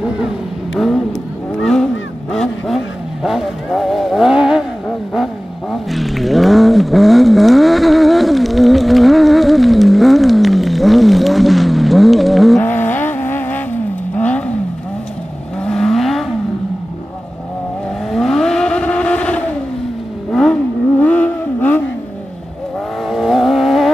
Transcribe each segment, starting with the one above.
Jetzt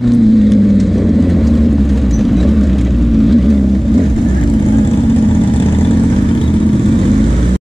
Mm-hmm.